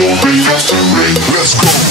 your ring, ring, let's go.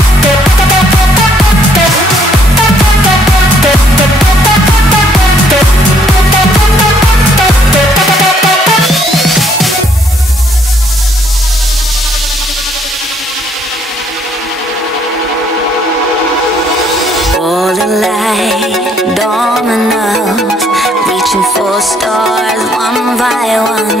Reaching for stars one by one.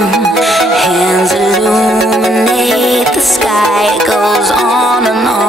Hands illuminate the sky, it goes on and on.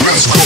Let's go.